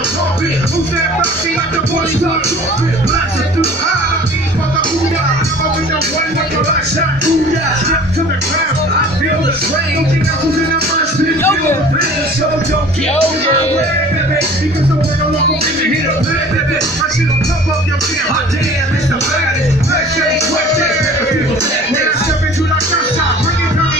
the pulpit. Who's that boxy like the boy start trumpet? Blasting through high, the hoodah. I'm with the one with the light shot hoodah. Step to the ground, I feel the strain. Looking out who's in the merch pit, feel the pain. So don't get in my way, baby. Because the love will give me hit a play, baby. I them top up your damn hot damn, it's the baddest. Let's say, what's that? Now step into a shot, bring it down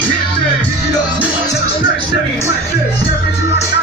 hit that. Give it up say, what's that? Step into a shot,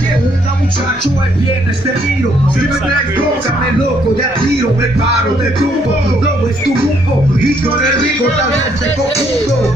Que muchacho es viernes te miro Si me traes droga me loco tiro Me paro, te tumbo No es tu rumbo Y rico tal vez te confundo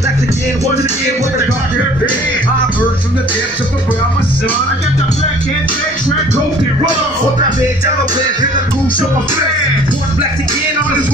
of again, once again the cocker pin I from the depths of the well, my son I got the black hand, fake track, golden run. Otra vez ya lo ves en el curso of flex One black again on this